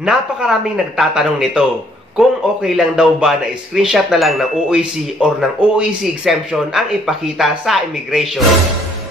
Napakaraming nagtatanong nito kung okay lang daw ba na screenshot na lang ng OEC or ng OEC exemption ang ipakita sa immigration.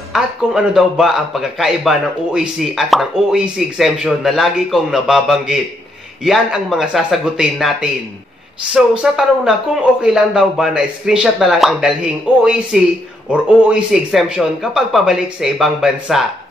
At kung ano daw ba ang pagkakaiba ng OEC at ng OEC exemption na lagi kong nababanggit. Yan ang mga sasagutin natin. So, sa tanong na kung okay lang daw ba na screenshot na lang ang dalhing OEC or OEC exemption kapag pabalik sa ibang bansa.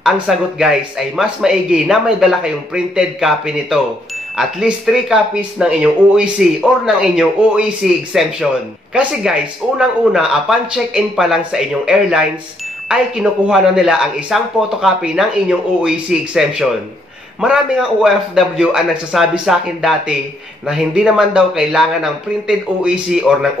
Ang sagot guys ay mas maigi na may dala kayong printed copy nito. At least 3 copies ng inyong OEC or ng inyong OEC exemption. Kasi guys, unang-una upon check-in pa lang sa inyong airlines, ay kinukuha na nila ang isang photocopy ng inyong OEC exemption. Marami nga OFW ang nagsasabi sa akin dati na hindi naman daw kailangan ng printed OEC or ng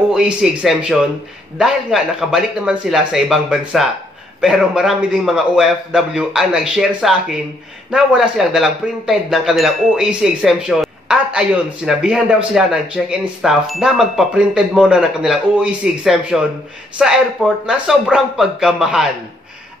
OEC exemption dahil nga nakabalik naman sila sa ibang bansa. Pero marami ding mga OFW ang nag-share sa akin na wala silang dalang printed ng kanilang OAC exemption. At ayun, sinabihan daw sila ng check-in staff na magpa-printed muna ng kanilang OEC exemption sa airport na sobrang pagkamahal.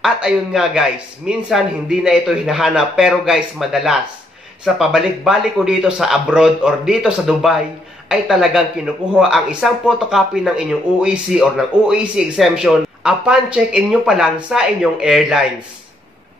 At ayun nga guys, minsan hindi na ito hinahanap pero guys madalas sa pabalik-balik ko dito sa abroad or dito sa Dubai ay talagang kinukuha ang isang photocopy ng inyong OEC or ng OEC exemption upon check-in nyo pa lang sa inyong airlines.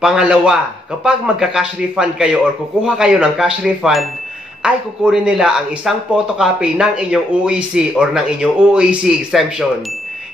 Pangalawa, kapag magka-cash refund kayo or kukuha kayo ng cash refund, ay kukunin nila ang isang photocopy ng inyong OEC or ng inyong OEC exemption.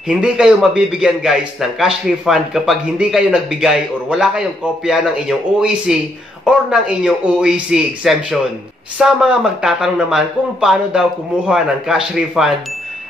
Hindi kayo mabibigyan guys ng cash refund kapag hindi kayo nagbigay or wala kayong kopya ng inyong OEC or ng inyong OEC exemption. Sa mga magtatanong naman kung paano daw kumuha ng cash refund,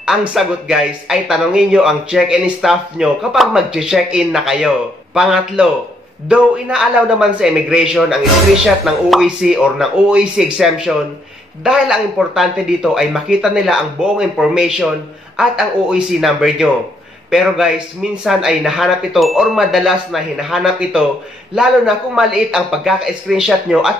ang sagot guys ay tanongin nyo ang check-in staff nyo kapag mag-check-in na kayo. Pangatlo, though inaalaw naman sa immigration ang screenshot ng OEC or ng OEC exemption, dahil ang importante dito ay makita nila ang buong information at ang OEC number nyo. Pero guys, minsan ay nahanap ito or madalas na hinahanap ito lalo na kung maliit ang pagkaka-screenshot nyo at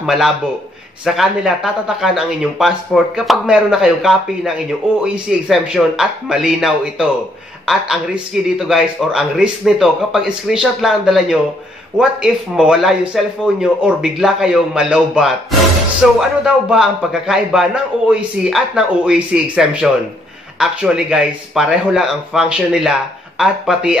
malabo. Sa kanila tatatakan ang inyong passport kapag meron na kayong copy ng inyong OEC exemption at malinaw ito. At ang risky dito guys or ang risk nito kapag screenshot lang ang dala nyo, what if mawala yung cellphone nyo or bigla kayong malowbat? So ano daw ba ang pagkakaiba ng OEC at ng OEC exemption? Actually guys, pareho lang ang function nila at pati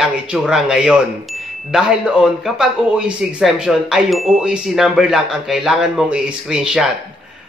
ang itsura ngayon. Dahil noon, kapag OEC exemption ay yung OEC number lang ang kailangan mong i-screenshot.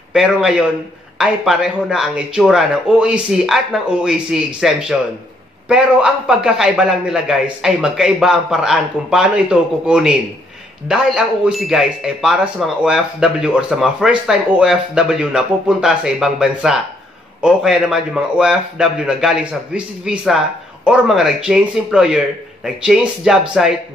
Pero ngayon, ay pareho na ang itsura ng OEC at ng OEC exemption. Pero ang pagkakaiba lang nila guys ay magkaiba ang paraan kung paano ito kukunin. Dahil ang OEC guys ay para sa mga OFW or sa mga first time OFW na pupunta sa ibang bansa. O kaya naman yung mga OFW na galing sa visit visa or mga nag-change employer, nag-change job site,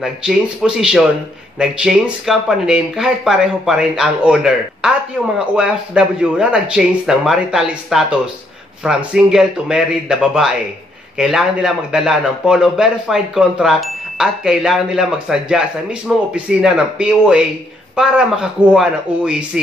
nag-change position, nag-change company name kahit pareho pa rin ang owner. At yung mga OFW na nag-change ng marital status from single to married na babae. Kailangan nila magdala ng Polo Verified Contract at kailangan nila magsadya sa mismong opisina ng POA para makakuha ng OEC.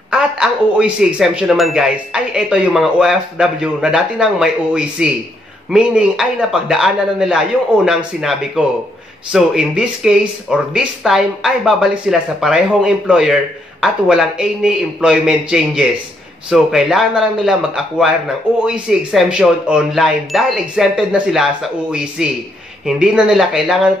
At ang OEC exemption naman guys ay ito yung mga OFW na dati nang may OEC. Meaning ay napagdaanan na nila yung unang sinabi ko. So in this case or this time ay babalik sila sa parehong employer at walang any employment changes. So kailangan na lang nila mag-acquire ng OEC exemption online dahil exempted na sila sa OEC. Hindi na nila kailangan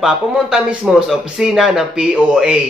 pa pumunta mismo sa opisina ng POA.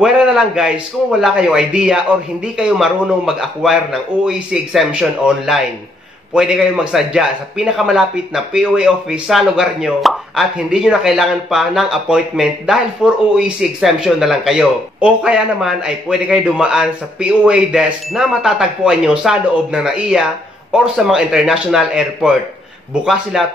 Pwera na lang guys kung wala kayong idea or hindi kayo marunong mag-acquire ng OEC exemption online pwede kayong magsadya sa pinakamalapit na POA office sa lugar nyo at hindi nyo na kailangan pa ng appointment dahil for OEC exemption na lang kayo. O kaya naman ay pwede kayo dumaan sa POA desk na matatagpuan nyo sa loob ng NAIA or sa mga international airport. Bukas sila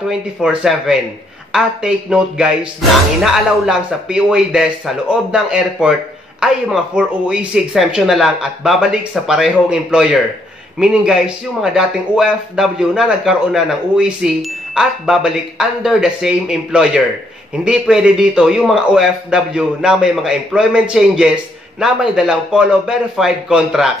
24-7. At take note guys na ang inaalaw lang sa POA desk sa loob ng airport ay yung mga 4 OEC exemption na lang at babalik sa parehong employer. Meaning guys, yung mga dating OFW na nagkaroon na ng OEC at babalik under the same employer. Hindi pwede dito yung mga OFW na may mga employment changes na may dalang Polo Verified Contract.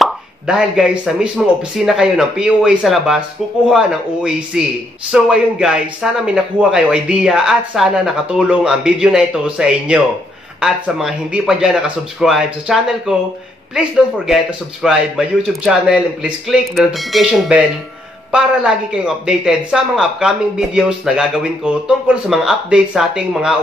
Dahil guys, sa mismong opisina kayo ng POA sa labas, kukuha ng OEC. So ayun guys, sana may nakuha kayo idea at sana nakatulong ang video na ito sa inyo. At sa mga hindi pa dyan nakasubscribe sa channel ko, Please don't forget to subscribe my YouTube channel and please click the notification bell para lagi kayong updated sa mga upcoming videos na gagawin ko tungkol sa mga updates sa ating mga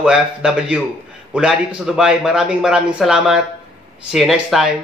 OFW. Mula dito sa Dubai, maraming maraming salamat. See you next time.